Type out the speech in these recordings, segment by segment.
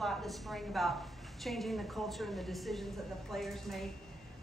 lot this spring about changing the culture and the decisions that the players make.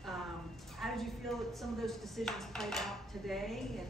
Um, how did you feel that some of those decisions played out today? And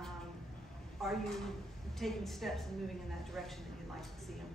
um, are you taking steps and moving in that direction that you'd like to see them?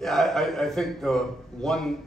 Yeah, I, I think the one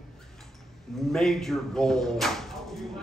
major goal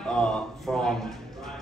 uh, from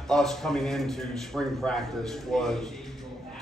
us coming into spring practice was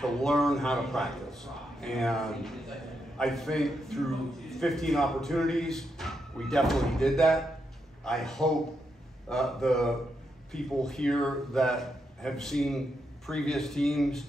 to learn how to practice. And I think through 15 opportunities, we definitely did that. I hope uh, the people here that have seen previous teams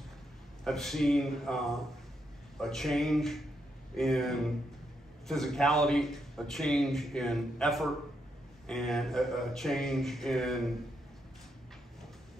have seen uh, a change in physicality, a change in effort, and a, a change in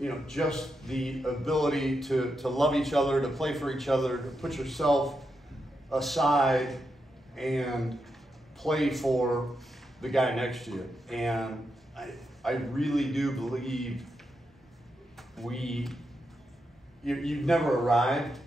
you know just the ability to, to love each other, to play for each other, to put yourself aside and play for the guy next to you. And I, I really do believe we, you, you've never arrived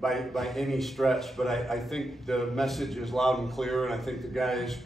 by, by any stretch, but I, I think the message is loud and clear, and I think the guys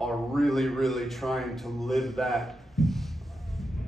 are really, really trying to live that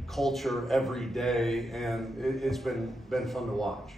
culture every day, and it, has been been fun to watch.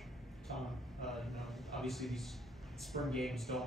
Tom, uh, obviously these spring games don't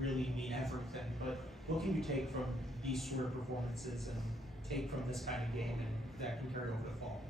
really mean everything, but what can you take from these sort of performances and take from this kind of game and that can carry over to fall?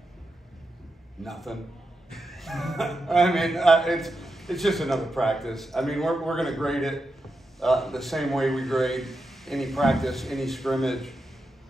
Nothing. I mean, uh, it's it's just another practice. I mean, we're, we're going to grade it uh, the same way we grade any practice, any scrimmage.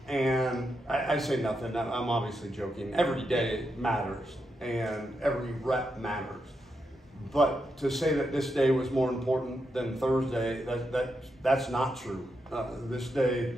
And I, I, say nothing. I'm obviously joking. Every day matters, and every rep matters. But to say that this day was more important than Thursday, that, that that's not true. Uh, this day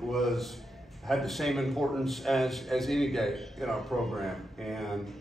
was had the same importance as, as any day in our program. And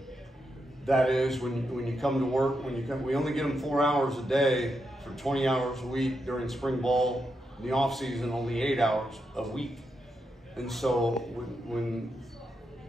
that is when, when you come to work, when you come, we only get them four hours a day for 20 hours a week during spring ball. In the off season, only eight hours a week. And so when, when,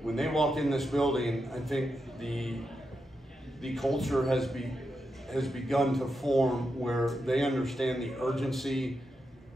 when they walk in this building, I think the, the culture has, be, has begun to form where they understand the urgency,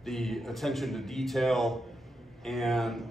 the attention to detail, and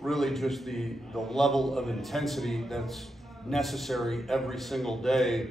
really just the, the level of intensity that's necessary every single day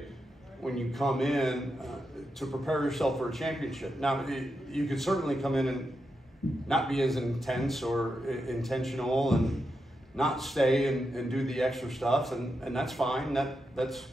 when you come in uh, to prepare yourself for a championship. Now, it, you could certainly come in and not be as intense or intentional and not stay and, and do the extra stuff, and, and that's fine. That that's,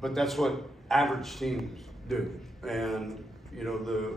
but that's what average teams do. And you know the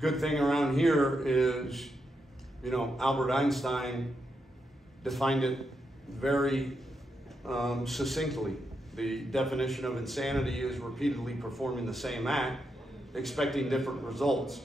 good thing around here is you know, Albert Einstein defined it very um, succinctly. The definition of insanity is repeatedly performing the same act, expecting different results.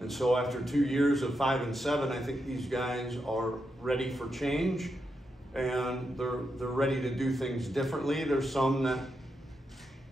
And so, after two years of five and seven, I think these guys are ready for change, and they're they're ready to do things differently. There's some that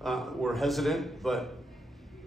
uh, were hesitant, but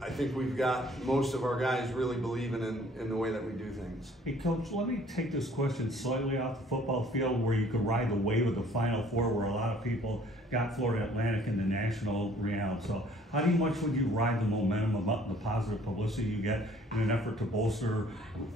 I think we've got most of our guys really believing in, in the way that we do things. Hey, Coach, let me take this question slightly off the football field where you could ride the wave of the Final Four, where a lot of people got Florida Atlantic in the national realm. So, how much would you ride the momentum about the positive publicity you get in an effort to bolster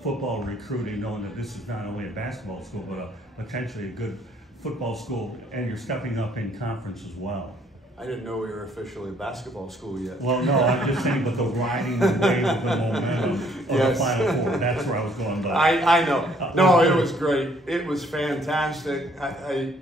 football recruiting, knowing that this is not only a basketball school, but a, potentially a good football school, and you're stepping up in conference as well? I didn't know we were officially a basketball school yet. Well, no, I'm just saying, but the riding the wave of the momentum of yes. the Final Four. That's where I was going. But I, I know. No, uh, it was great. It was fantastic. I, I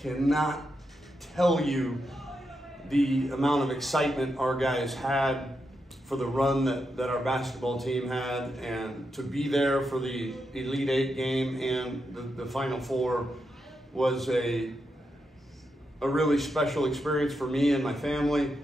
cannot tell you the amount of excitement our guys had for the run that, that our basketball team had and to be there for the Elite Eight game and the, the Final Four was a a really special experience for me and my family.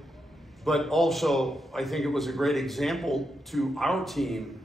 But also, I think it was a great example to our team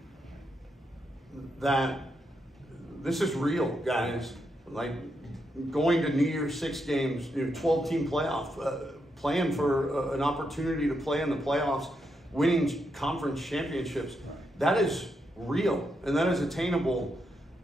that this is real, guys. Like going to New Year's Six games, you know, 12 team playoff, uh, playing for uh, an opportunity to play in the playoffs, winning conference championships. That is real and that is attainable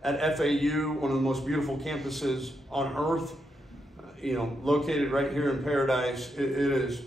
at FAU, one of the most beautiful campuses on earth you know, located right here in Paradise, it, it is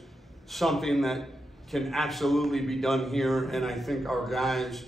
something that can absolutely be done here. And I think our guys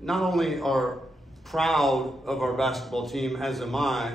not only are proud of our basketball team, as am I.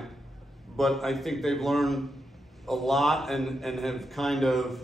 But I think they've learned a lot and, and have kind of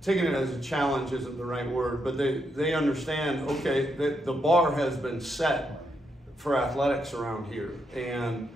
taken it as a challenge isn't the right word, but they, they understand, okay, that the bar has been set for athletics around here. And,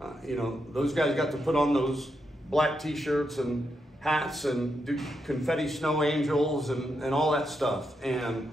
uh, you know, those guys got to put on those black t-shirts and hats and do confetti snow angels and, and all that stuff. And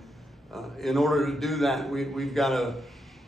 uh, in order to do that, we, we've got to,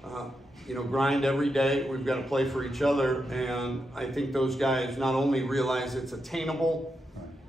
uh, you know, grind every day. We've got to play for each other. And I think those guys not only realize it's attainable,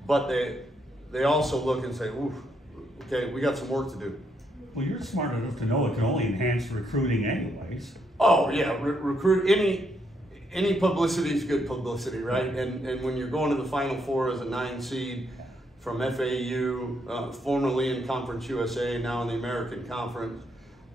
but they, they also look and say, ooh, okay, we got some work to do. Well, you're smart enough to know it can only enhance recruiting anyways. Oh yeah, Re- recruit any any publicity is good publicity, right? And and when you're going to the Final Four as a nine seed from FAU, uh, formerly in Conference USA, now in the American Conference,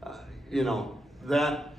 uh, you know that.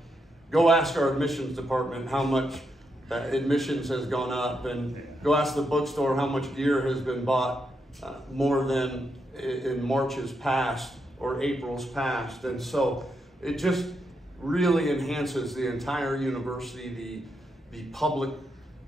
Go ask our admissions department how much uh, admissions has gone up, and go ask the bookstore how much gear has been bought uh, more than in March's past or April's past, and so it just really enhances the entire university, the the public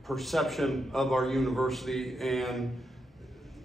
perception of our university, and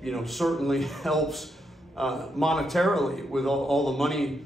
you know certainly helps uh, monetarily with all, all the money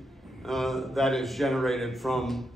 uh, that is generated from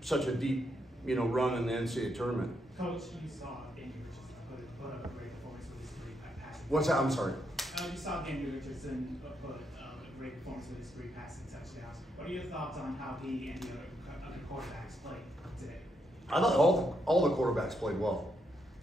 such a deep you know run in the NCAA tournament. Coach, you saw Andy Richardson put, put up a great performance with his three passing. What's that? I'm sorry. Uh, you saw Andy Richardson uh, put uh, a great performance with his three passing touchdowns. What are your thoughts on how he and the other, other quarterbacks played today? I thought all all the quarterbacks played well.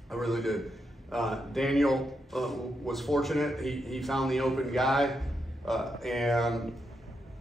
I really did. Uh, Daniel uh, was fortunate; he he found the open guy, uh, and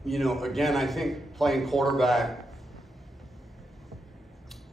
you know, again, I think playing quarterback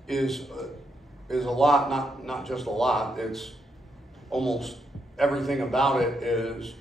is uh, is a lot, not not just a lot. It's almost everything about it is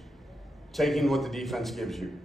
taking what the defense gives you.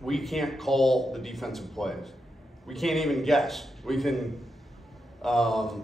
We can't call the defensive plays. We can't even guess. We can um,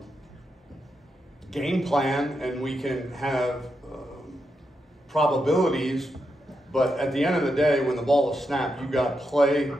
game plan and we can have um, probabilities, but at the end of the day, when the ball is snapped, you got to play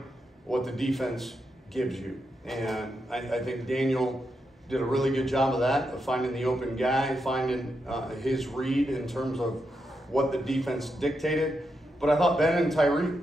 what the defense gives you. And I, I think Daniel did a really good job of that, of finding the open guy, finding uh, his read in terms of what the defense dictated. But I thought Ben and Tyreek,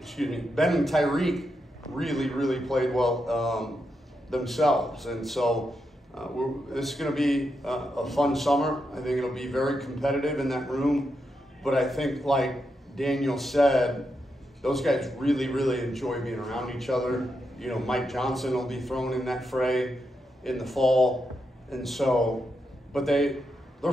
excuse me, Ben and Tyreek really, really played well um, themselves. And so uh, this is going to be a, a fun summer. I think it'll be very competitive in that room. But I think, like Daniel said, those guys really, really enjoy being around each other. You know, Mike Johnson will be thrown in that fray in the fall, and so, but they, they're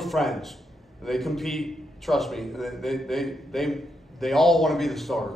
friends. They compete. Trust me. They, they, they, they, they all want to be the starter.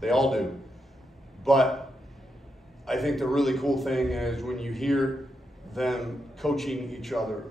They all do. But I think the really cool thing is when you hear them coaching each other,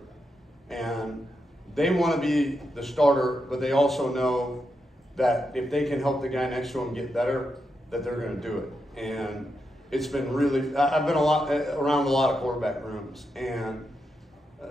and they want to be the starter, but they also know that if they can help the guy next to them get better, that they're going to do it. And it's been really, I've been a lot around a lot of quarterback rooms, and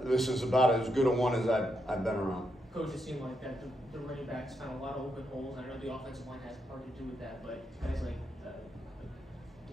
this is about as good a one as I've, I've been around. Coach, it seemed like that the, the running backs found a lot of open holes. I know the offensive line has part to do with that, but guys like uh,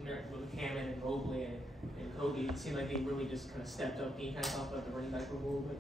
with Hammond and Mobley and, and Kobe, it seemed like they really just kind of stepped up. Can you kind of talk about the running back room a little bit?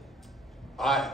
I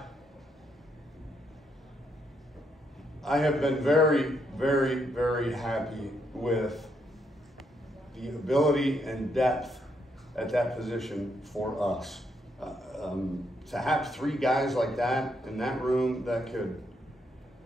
I have been very, very, very happy with the ability and depth at that position for us. Uh, um, to have three guys like that in that room that could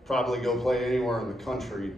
probably go play anywhere in the country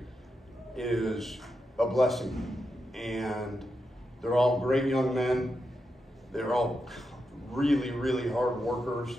is a blessing. And they're all great young men. They're all really, really hard workers.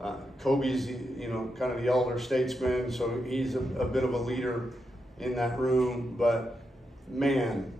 Uh, Kobe's, you know, kind of the elder statesman, so he's a, a bit of a leader in that room. But man,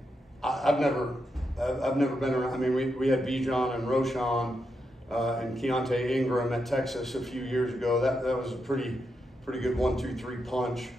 I, I've never, I've, I've never been around. I mean, we, we had Bijan and Roschon uh, and Keaontay Ingram at Texas a few years ago. That that was a pretty, pretty good one, two, three punch.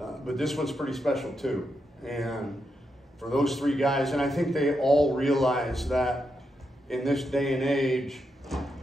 Uh, but this one's pretty special too. And for those three guys, and I think they all realize that in this day and age,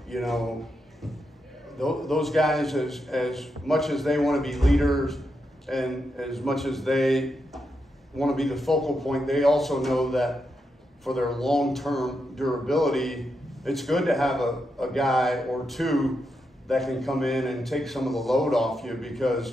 you know, tho- those guys, as, as much as they want to be leaders and as much as they want to be the focal point, they also know that for their long-term durability, it's good to have a, a guy or two that can come in and take some of the load off you because,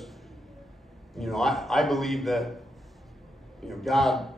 you know, I, I believe that, you know, God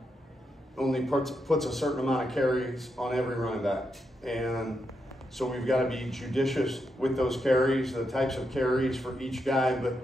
only puts, puts a certain amount of carries on every running back. And so we've got to be judicious with those carries, the types of carries for each guy, but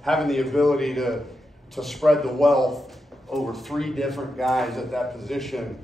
having the ability to, to spread the wealth over three different guys at that position,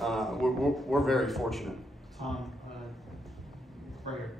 uh, we're, we're, very fortunate. Tom, uh, right here,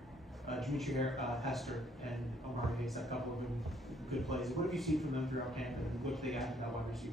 uh, Dimitri uh, Hester and Omar Hayes, a couple of them good plays. What have you seen from them throughout camp and what do they add to that wide receiver?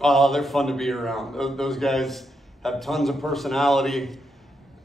Oh, they're fun to be around. Those, those guys have tons of personality,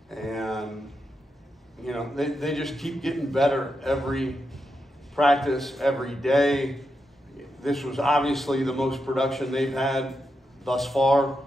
and you know they, they just keep getting better every practice, every day. This was obviously the most production they've had thus far,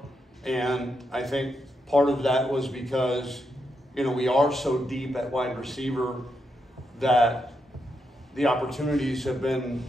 and I think part of that was because you know we are so deep at wide receiver that the opportunities have been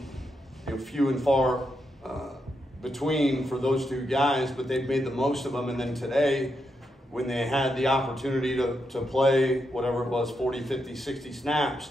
you know, few and far uh, between for those two guys, but they've made the most of them. And then today, when they had the opportunity to, to play whatever it was 40, 50, 60 snaps,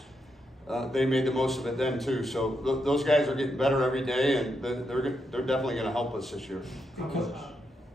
uh, they made the most of it then too. So th- those guys are getting better every day, and they're, they're, they're definitely going to help us this year. Coach, Coach. uh,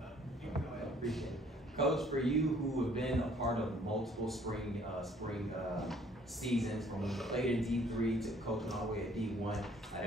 uh, you can go. Appreciate. Coach, for you who have been a part of multiple spring, uh, spring, uh, seasons, from when you played in D three to coaching all the way at D one.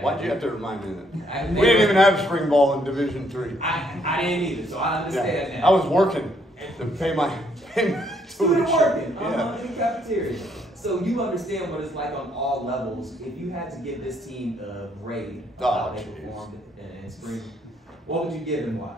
Why'd you have to remind me of that? I We didn't even have spring ball in Division Three. I, I didn't either, so I understand Yeah. now. I was working to pay my, pay my Still tuition. working, Yeah. uh-huh, in the cafeteria. So you understand what it's like on all levels. If you had to give this team a grade of Oh, how they performed in, in spring, what would you give and why?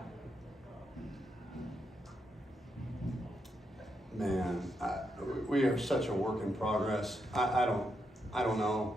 Man, I, we are such a work in progress. I, I don't, I don't know.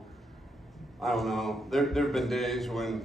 I don't know. There, there've been days when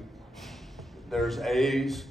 there's A's,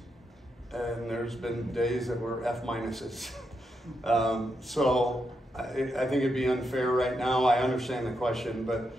and there's been days that were F minuses. um, so I, I think it'd be unfair right now. I understand the question, but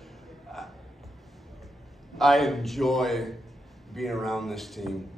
I, I enjoy being around this team.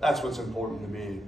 That's what's important to me.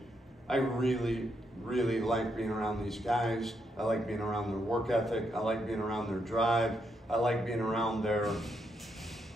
I really, really like being around these guys. I like being around their work ethic. I like being around their drive. I like being around their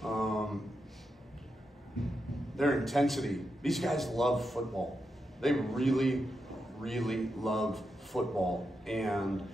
um, their intensity. These guys love football. They really, really love football, and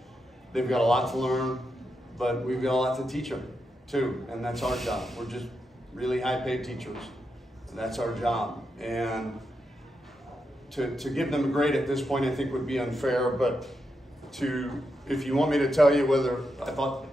they've got a lot to learn, but we've got a lot to teach them too, and that's our job. We're just really high-paid teachers. That's our job, and to, to give them a grade at this point, I think would be unfair, but to, if you want me to tell you whether I thought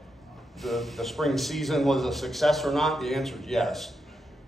the, the spring season was a success or not, the answer is yes.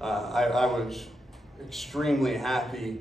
Uh, I, I was extremely happy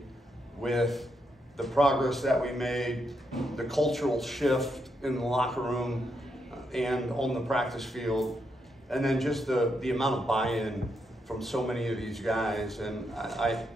with the progress that we made, the cultural shift in the locker room uh, and on the practice field, and then just the, the amount of buy-in from so many of these guys. And I,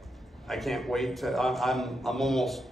I, I can't wait to, I'm, I'm, I'm almost,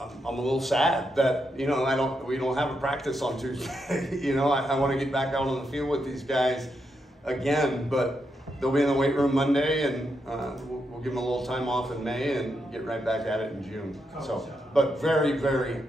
I'm, I'm a little sad that, you know, I don't, we don't have a practice on Tuesday. you know, I, I want to get back out on the field with these guys again, but they'll be in the weight room Monday and uh, we'll, we'll give them a little time off in May and get right back at it in June. So, but very, very,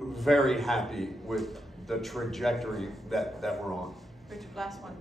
very happy with the trajectory that, that we're on. Richard, last one.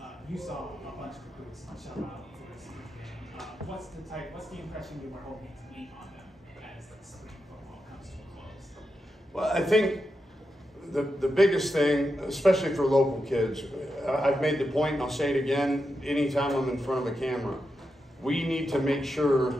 Uh, you saw a bunch of recruits show out for this game. Uh, what's the type, what's the impression you were hoping to leave on them Well, I think the, the biggest thing, especially for local kids, I've made the point and I'll say it again anytime I'm in front of a camera. We need to make sure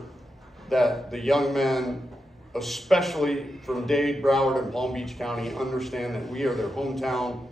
that the young men, especially from Dade, Broward, and Palm Beach County, understand that we are their hometown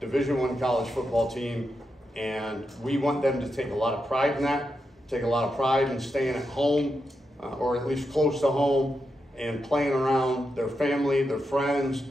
Division One college football team, and we want them to take a lot of pride in that, take a lot of pride in staying at home, uh, or at least close to home, and playing around their family, their friends,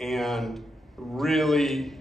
and really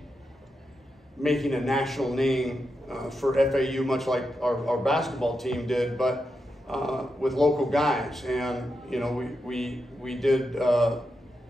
making a national name uh, for FAU, much like our, our basketball team did, but uh, with local guys. And, you know, we, we, we did uh,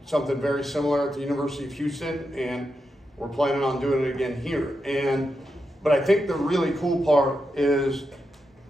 something very similar at the University of Houston, and we're planning on doing it again here. And, but I think the really cool part is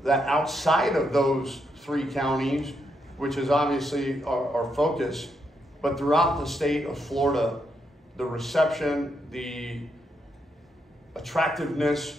that outside of those three counties, which is obviously our, our focus, but throughout the state of Florida, the reception, the attractiveness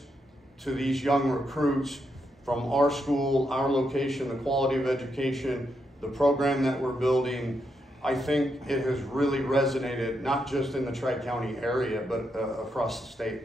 to these young recruits from our school, our location, the quality of education, the program that we're building, I think it has really resonated, not just in the Tri-County area, but uh, across the state.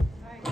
All right,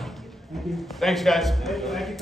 thank you. Thanks, guys. Thank you.